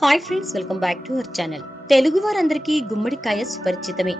Hi friends welcome back to our channel Telugu వారందరికీ గుమ్మడికాయ సుపరిచితమే.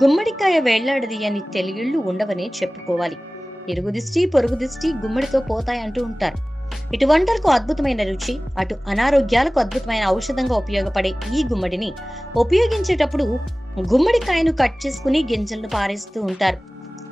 గుమ్మడికాయ వేళ్ళాడది అని తెలుగుళ్ళు ఉండవనే చెప్పుకోవాలి. ఇరుగు దిష్టి పొరుగు దిష్టి గుమ్మడితో పోతాయంటూ ఉంటారు. ఇటు వంటలకు అద్భుతమైన రుచి అటు అనారోగ్యాలకు అద్భుతమైన ఔషధంగా ఉపయోగపడే ఈ గుమ్మడిని ఉపయోగించేటప్పుడు గుమ్మడికాయను కట్ చేసుకుని గింజలను పారేస్తూ ఉంటారు.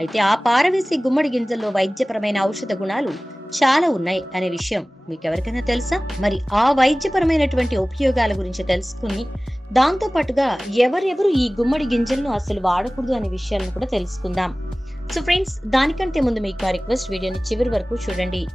అయితే ఆ పారవేసి గుమ్మడి గింజల్లో వైద్యపరమైన ఔషధ గుణాలు చాలా ఉన్నాయి అనే విషయం మీకు ఎవరికైనా తెలుసా? మరి ఆ వైద్యపరమైనటువంటి ఉపయోగాల గురించి తెలుసుకుని దాంతో పాటుగా ఎవరెవరు ఈ గుమ్మడి గింజలను అసలు వాడకూడదు అనే విషయాలను కూడా తెలుసుకుందాం. సో ఫ్రెండ్స్ దానికంటే ముందు మీకు ఆ రిక్వెస్ట్ వీడియోని చివరి వరకు చూడండి.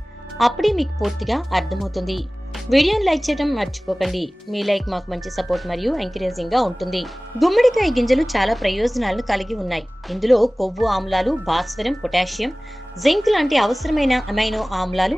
అప్పుడే మీకు పూర్తిగా అర్థమవుతుంది. వీడియోని లైక్ చేయడం మర్చిపోకండి. మీ లైక్ మాకు మంచి సపోర్ట్ మరియు ఎంకరేజింగ్గా ఉంటుంది. గుమ్మడికాయ గింజలు చాలా ప్రయోజనాలను కలిగి ఉన్నాయి. ఇందులో కొవ్వు ఆమ్లాలు భాస్వరం పొటాషియం జింక్ లాంటి అవసరమైన అమైనో ఆమ్లాలు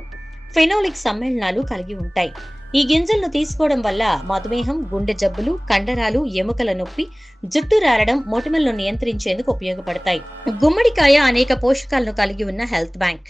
ఫెనోలిక్ సమ్మేళనాలు కలిగి ఉంటాయి. ఈ గింజలను తీసుకోవడం వల్ల మధుమేహం గుండె జబ్బులు కండరాలు ఎముకల నొప్పి జుట్టు రాలడం మొటిమలను నియంత్రించేందుకు ఉపయోగపడతాయి. గుమ్మడికాయ అనేక పోషకాలను కలిగి ఉన్న హెల్త్ బ్యాంక్.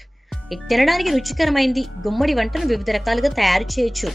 తినడానికి రుచికరమైంది. గుమ్మడి వంటను వివిధ రకాలుగా తయారు చేయొచ్చు.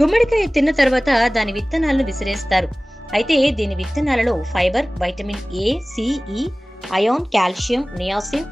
గుమ్మడికాయ తిన్న తర్వాత దాని విత్తనాలను విసిరేస్తారు. అయితే దీని విత్తనాలలో fibre vitamin A C E e, iron calcium niacin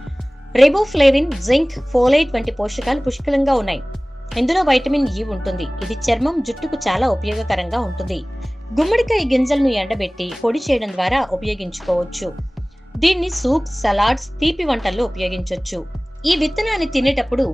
riboflavin zinc folate వంటి పోషకాలు పుష్కలంగా ఉన్నాయి. ఇందులో వైటమిన్ ఇ ఉంటుంది. ఇది చర్మం జుట్టుకు చాలా ఉపయోగకరంగా ఉంటుంది. గుమ్మడికాయ గింజలను ఎండబెట్టి పొడి చేయడం ద్వారా ఉపయోగించుకోవచ్చు. దీన్ని సూప్ సలాడ్స్ తీపి వంటల్లో ఉపయోగించవచ్చు ఈ విత్తనాన్ని తినేటప్పుడు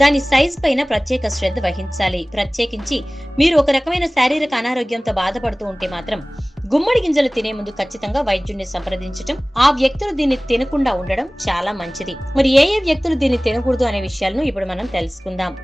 దాని సైజ్ పైన ప్రత్యేక శ్రద్ధ వహించాలి. ప్రత్యేకించి మీరు ఒక రకమైన శారీరక అనారోగ్యంతో బాధపడుతూ ఉంటే మాత్రం గుమ్మడి గింజలు తినే ముందు ఖచ్చితంగా వైద్యుడిని సంప్రదించడం ఆ వ్యక్తులు దీన్ని తినకుండా ఉండడం చాలా మంచిది. మరి ఏ ఏ వ్యక్తులు దీన్ని తినకూడదు అనే విషయాలను ఇప్పుడు మనం తెలుసుకుందాం.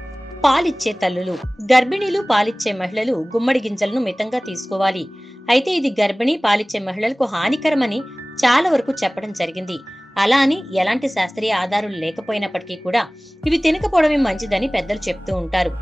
పాలిచ్చే తల్లులు గర్భిణీలు పాలిచ్చే మహిళలు గుమ్మడి గింజలను మితంగా తీసుకోవాలి. అయితే ఇది గర్భిణీ పాలిచ్చే మహిళలకు హానికరమని చాలా వరకు చెప్పడం జరిగింది. అలా అని ఎలాంటి శాస్త్రీయ ఆధారాలు లేకపోయినప్పటికీ కూడా ఇవి తినకపోవడమే మంచిదని పెద్దలు చెప్తూ ఉంటారు.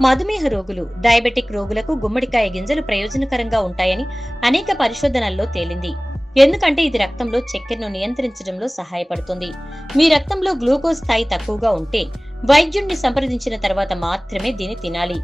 మధుమేహ రోగులు డయాబెటిక్ రోగులకు గుమ్మడికాయ గింజలు ప్రయోజనకరంగా ఉంటాయని అనేక పరిశోధనల్లో తేలింది. ఎందుకంటే ఇది రక్తంలో చక్కెరను నియంత్రించడంలో సహాయపడుతుంది. మీ రక్తంలో గ్లూకోజ్ స్థాయి తక్కువగా ఉంటే వైద్యుడిని సంప్రదించిన తర్వాత మాత్రమే దీన్ని తినాలి.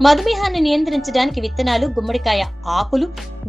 మధుమేహాన్ని నియంత్రించడానికి విత్తనాలు గుమ్మడికాయ ఆకులు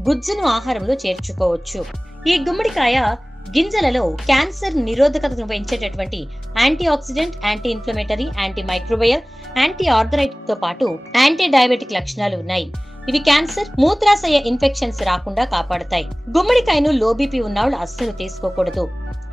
గుజ్జును ఆహారంలో చేర్చుకోవచ్చు. ఈ గుమ్మడికాయ గింజలలో క్యాన్సర్ నిరోధకతను పెంచేటటువంటి antioxidant anti inflammatory antimicrobial anti ఆర్థరైట్తో పాటు యాంటీ డయాబెటిక్ లక్షణాలు ఉన్నాయి. ఇవి క్యాన్సర్ మూత్రాశయ ఇన్ఫెక్షన్స్ రాకుండా కాపాడతాయి. గుమ్మడికాయను లో బీపీ ఉన్నవాళ్ళు అస్సలు తీసుకోకూడదు.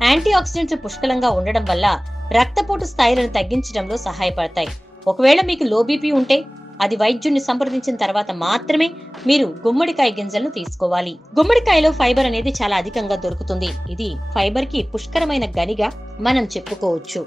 యాంటీ ఆక్సిడెంట్స్ పుష్కలంగా ఉండడం వల్ల రక్తపోటు స్థాయిలను తగ్గించడంలో సహాయపడతాయి. ఒకవేళ మీకు లో బీపీ ఉంటే అది వైద్యుడిని సంప్రదించిన తర్వాత మాత్రమే మీరు గుమ్మడికాయ గింజలను తీసుకోవాలి. గుమ్మడికాయలో ఫైబర్ అనేది చాలా అధికంగా దొరుకుతుంది. ఇది ఫైబర్కి పుష్కరమైన గనిగా మనం చెప్పుకోవచ్చు.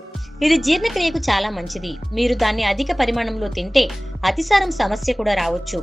ఇది జీర్ణక్రియకు చాలా మంచిది. మీరు దాన్ని అధిక పరిమాణంలో తింటే అతిసారం సమస్య కూడా రావచ్చు.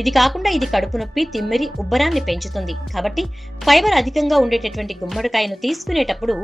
ఇది కాకుండా ఇది కడుపు నొప్పి తిమ్మిరి ఉబ్బరాన్ని పెంచుతుంది. కాబట్టి ఫైబర్ అధికంగా ఉండేటటువంటి గుమ్మడికాయను తీసుకునేటప్పుడు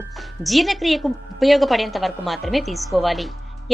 జీర్ణక్రియకు ఉపయోగపడేంత వరకు మాత్రమే తీసుకోవాలి.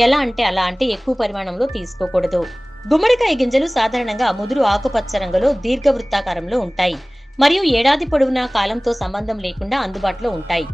ఎలా అంటే అలా అంటే ఎక్కువ పరిమాణంలో తీసుకోకూడదు. గుమ్మడికాయ గింజలు సాధారణంగా ముదురు ఆకుపచ్చ రంగులో దీర్ఘవృత్తాకారంలో ఉంటాయి. మరియు ఏడాది పొడవునా కాలంతో సంబంధం లేకుండా అందుబాటులో ఉంటాయి.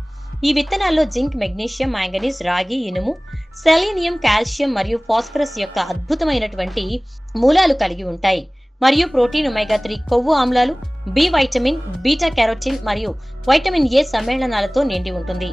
ఈ విత్తనాల్లో జింక్ మెగ్నీషియం మ్యాంగనీస్ రాగి ఇనుము సెలీనియం కాల్షియం మరియు ఫాస్ఫరస్ యొక్క అద్భుతమైనటువంటి మూలాలు కలిగి ఉంటాయి. మరియు ప్రోటీన్ ఒమేగా త్రీ కొవ్వు ఆమ్లాలు బి వైటమిన్ బీటా కెరోటిన్ మరియు వైటమిన్ ఏ సమ్మేళనాలతో నిండి ఉంటుంది.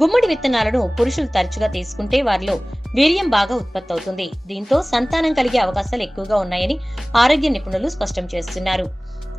గుమ్మడి విత్తనాలను పురుషులు తరచుగా తీసుకుంటే వారిలో వీర్యం బాగా ఉత్పత్తి అవుతుంది దీంతో సంతానం కలిగే అవకాశాలు ఎక్కువగా ఉన్నాయని ఆరోగ్య నిపుణులు స్పష్టం చేస్తున్నారు.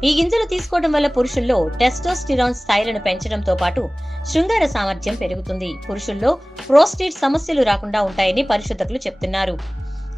ఈ గింజలు తీసుకోవడం వల్ల పురుషుల్లో టెస్టోస్టిరాన్ స్థాయిలను పెంచడంతో పాటు శృంగార సామర్థ్యం పెరుగుతుంది. పురుషుల్లో ప్రోస్టేట్ సమస్యలు రాకుండా ఉంటాయని పరిశోధకులు చెప్తున్నారు.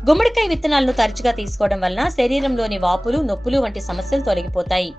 గుమ్మడికాయ విత్తనాలను తరచుగా తీసుకోవడం వలన శరీరంలోని వాపులు నొప్పులు వంటి సమస్యలు తొలగిపోతాయి.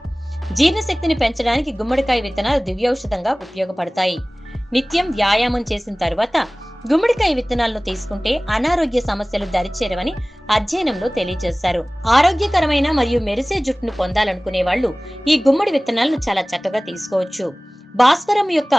జీర్ణశక్తిని పెంచడానికి గుమ్మడికాయ విత్తనాలు దివ్యౌషధంగా ఉపయోగపడతాయి. నిత్యం వ్యాయామం చేసిన తర్వాత గుమ్మడికాయ విత్తనాలను తీసుకుంటే అనారోగ్య సమస్యలు దరిచేరవని అధ్యయనంలో తెలియజేశారు. ఆరోగ్యకరమైన మరియు మెరిసే జుట్టును పొందాలనుకునే వాళ్ళు ఈ గుమ్మడి విత్తనాలను చాలా చక్కగా తీసుకోవచ్చు. భాస్వరం యొక్క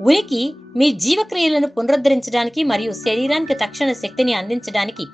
ఉనికి మీ జీవక్రియలను పునరుద్ధరించడానికి మరియు శరీరానికి తక్షణ శక్తిని అందించడానికి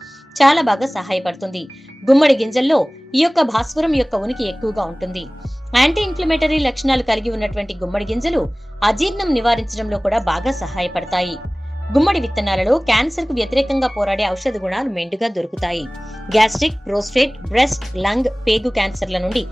చాలా బాగా సహాయపడుతుంది. గుమ్మడి గింజల్లో ఈ యొక్క భాస్వరం యొక్క ఉనికి ఎక్కువగా ఉంటుంది. యాంటీ ఇన్ఫ్లమేటరీ లక్షణాలు కలిగి ఉన్నటువంటి గుమ్మడి గింజలు అజీర్ణం నివారించడంలో కూడా బాగా సహాయపడతాయి. గుమ్మడి విత్తనాలలో క్యాన్సర్కు వ్యతిరేకంగా పోరాడే ఔషధ గుణాలు మెండుగా దొరుకుతాయి. గ్యాస్ట్రిక్ ప్రోస్టేట్ బ్రెస్ట్ లంగ్ పేగు క్యాన్సర్ల నుండి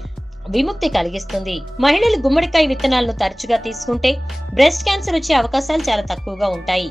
విముక్తి కలిగిస్తుంది. మహిళలు గుమ్మడికాయ విత్తనాలను తరచుగా తీసుకుంటే బ్రెస్ట్ క్యాన్సర్ వచ్చే అవకాశాలు చాలా తక్కువగా ఉంటాయి.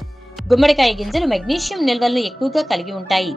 గుమ్మడికాయ గింజలు మెగ్నీషియం నిల్వలను ఎక్కువగా కలిగి ఉంటాయి.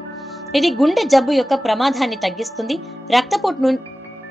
ఇది గుండె జబ్బు యొక్క ప్రమాదాన్ని తగ్గిస్తుంది. రక్తపోటును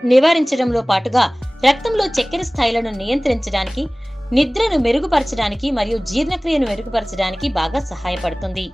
నివారించడంలో పాటుగా రక్తంలో చక్కెర స్థాయిలను నియంత్రించడానికి నిద్రను మెరుగుపరచడానికి మరియు జీర్ణక్రియను మెరుగుపరచడానికి బాగా సహాయపడుతుంది.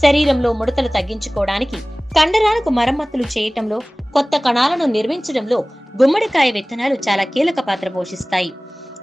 శరీరంలో ముడతలు తగ్గించుకోవడానికి కండరాలకు మరమ్మతులు చేయటంలో కొత్త కణాలను నిర్మించడంలో గుమ్మడికాయ విత్తనాలు చాలా కీలక పాత్ర పోషిస్తాయి.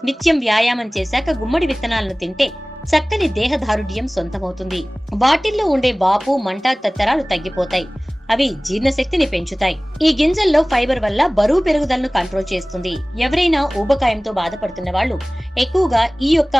నిత్యం వ్యాయామం చేశాక గుమ్మడి విత్తనాలను తింటే చక్కని దేహదారుఢ్యం సొంతమవుతుంది. వాటిల్లో ఉండే వాపు మంట తత్తరాలు తగ్గిపోతాయి. అవి జీర్ణశక్తిని పెంచుతాయి. ఈ గింజల్లో ఫైబర్ వల్ల బరువు పెరుగుదలను కంట్రోల్ చేస్తుంది. ఎవరైనా ఊబకాయంతో బాధపడుతున్న వాళ్ళు ఎక్కువగా ఈ యొక్క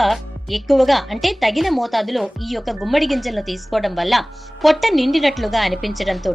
ఎక్కువగా అంటే తగిన మోతాదులో ఈ యొక్క గుమ్మడి గింజలను తీసుకోవడం వల్ల పొట్ట నిండినట్లుగా అనిపించడంతో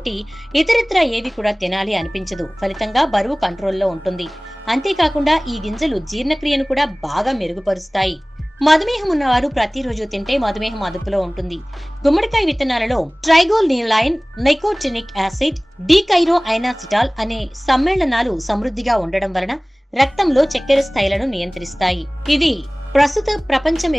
ఇతరిత్ర ఏవి కూడా తినాలి అనిపించదు. ఫలితంగా బరువు కంట్రోల్లో ఉంటుంది. అంతేకాకుండా ఈ గింజలు జీర్ణక్రియను కూడా బాగా మెరుగుపరుస్తాయి. మధుమేహం ఉన్నవారు ప్రతిరోజు తింటే మధుమేహం అదుపులో ఉంటుంది. గుమ్మడికాయ విత్తనాలలో ట్రైగోల్ నీలైన్ నైకోటినిక్ యాసిడ్ డీకైరో ఐనాసిటాల్ అనే సమ్మేళనాలు సమృద్ధిగా ఉండడం వలన రక్తంలో చక్కెర స్థాయిలను నియంత్రిస్తాయి. ఇది ప్రస్తుత ప్రపంచం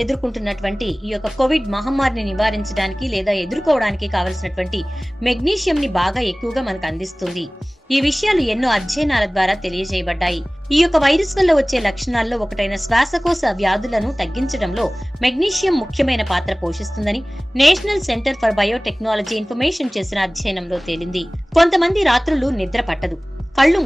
ఎదుర్కొంటున్నటువంటి ఈ యొక్క కోవిడ్ మహమ్మారిని నివారించడానికి లేదా ఎదుర్కోవడానికి కావలసినటువంటి మెగ్నీషియం ని బాగా ఎక్కువగా మనకు అందిస్తుంది. ఈ విషయాలు ఎన్నో అధ్యయనాల ద్వారా తెలియజేయబడ్డాయి. ఈ యొక్క వైరస్ వల్ల వచ్చే లక్షణాల్లో ఒకటైన శ్వాసకోశ వ్యాధులను తగ్గించడంలో మెగ్నీషియం ముఖ్యమైన పాత్ర పోషిస్తుందని national centre for biotechnology information చేసిన అధ్యయనంలో తేలింది. కొంతమంది రాత్రులు నిద్ర పట్టదు. కళ్ళు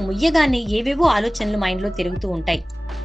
ముయ్యగానే ఏవేవో ఆలోచనలు మైండ్లో తిరుగుతూ ఉంటాయి.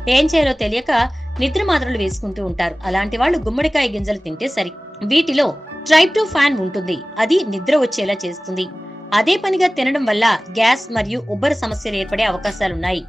ఏం చేయాలో తెలియక నిద్ర మాత్రలు వేసుకుంటూ ఉంటారు. అలాంటి వాళ్ళు గుమ్మడికాయ గింజలు తింటే సరి. వీటిలో ట్రైప్టోఫాన్ ఉంటుంది. అది నిద్ర వచ్చేలా చేస్తుంది. అదే పనిగా తినడం వల్ల గ్యాస్ మరియు ఉబ్బర సమస్యలు ఏర్పడే అవకాశాలున్నాయి.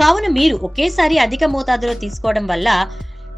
కావున మీరు ఒకేసారి అధిక మోతాదులో తీసుకోవడం వల్ల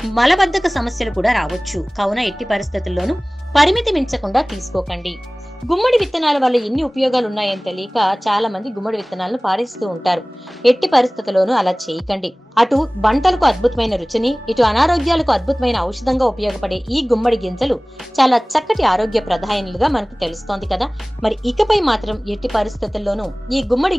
మలబద్ధక సమస్యలు కూడా రావచ్చు. కావున ఎట్టి పరిస్థితుల్లోనూ పరిమితి మించకుండా తీసుకోకండి. గుమ్మడి విత్తనాల వల్ల ఎన్ని ఉపయోగాలు ఉన్నాయని తెలియక చాలా మంది గుమ్మడి విత్తనాలను పారేస్తూ ఉంటారు. ఎట్టి పరిస్థితుల్లోనూ అలా చేయకండి. అటు వంటలకు అద్భుతమైన రుచిని ఇటు అనారోగ్యాలకు అద్భుతమైన ఔషధంగా ఉపయోగపడే ఈ గుమ్మడి గింజలు చాలా చక్కటి ఆరోగ్య ప్రధాయనులుగా మనకు తెలుస్తోంది కదా. మరి ఇకపై మాత్రం ఎట్టి పరిస్థితుల్లోనూ ఈ గుమ్మడి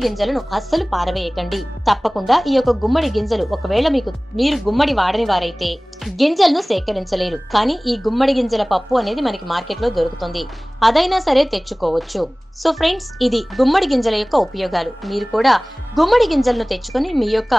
గింజలను అస్సలు పారవేయకండి. తప్పకుండా ఈ యొక్క గుమ్మడి గింజలు ఒకవేళ మీకు మీరు గుమ్మడి వాడని వారైతే గింజలను సేకరించలేరు. కానీ ఈ గుమ్మడి గింజల పప్పు అనేది మనకి మార్కెట్లో దొరుకుతుంది. అదైనా సరే తెచ్చుకోవచ్చు. సో ఫ్రెండ్స్ ఇది గుమ్మడి గింజల యొక్క ఉపయోగాలు. మీరు కూడా గుమ్మడి గింజలను తెచ్చుకొని మీ యొక్క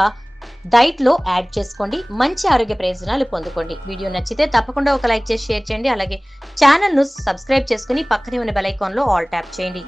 డైట్లో యాడ్ చేసుకోండి. మంచి ఆరోగ్య ప్రయోజనాలు పొందుకోండి. వీడియో నచ్చితే తప్పకుండా ఒక లైక్ చేసి షేర్ చేయండి. అలాగే ఛానల్ను సబ్స్క్రైబ్ చేసుకుని పక్కనే ఉన్న బెల్ ఐకాన్లో ఆల్ ట్యాప్ చేయండి.